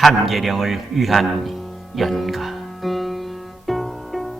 한계령을 위한 연가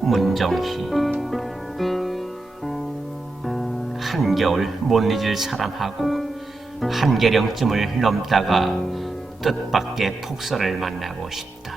문정희 한겨울 못 잊을 사람하고 한계령쯤을 넘다가 뜻밖의 폭설을 만나고 싶다.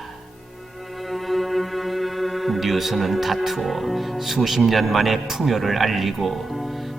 뉴스는 다투어 수십 년 만에 풍요를 알리고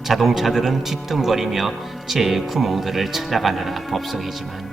자동차들은 뒤뚱거리며 제 구멍들을 찾아가느라 법석이지만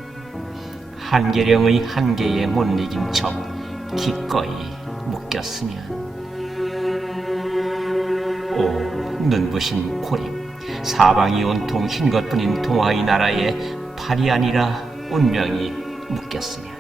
한계령의 한계에 못 이긴 척 기꺼이 묶였으면. 오 눈부신 고림 사방이 온통 흰 것뿐인 동화의 나라에 팔이 아니라 운명이 묶였으면.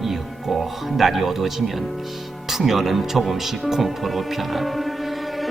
이윽고 날이 어두워지면 풍요는 조금씩 공포로 변하고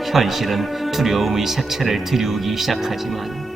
현실은 두려움의 색채를 들이우기 시작하지만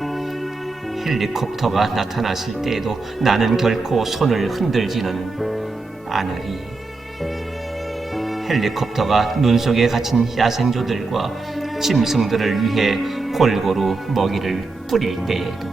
헬리콥터가 나타났을 때에도 나는 결코 손을 흔들지는 않으리. 헬리콥터가 눈 속에 갇힌 야생조들과 짐승들을 위해 골고루 먹이를 뿌릴 때에도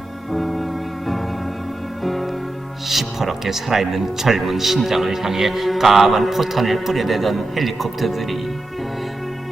시퍼렇게 살아있는 젊은 심장을 향해 까만 포탄을 뿌려대던 헬리콥터들이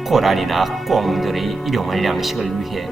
고란이나 꿩들의 일용할 양식을 위해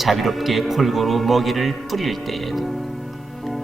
자비롭게 골고루 먹이를 뿌릴 때에도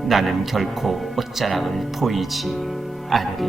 나는 결코 옷자락을 보이지 않으리.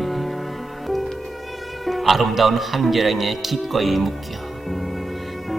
아름다운 한계령에 기꺼이 묶여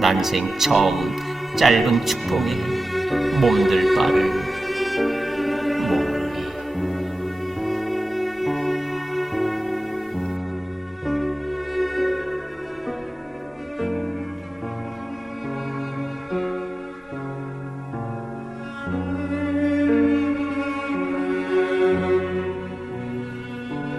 난생 처음 짧은 축복에 몸들 바를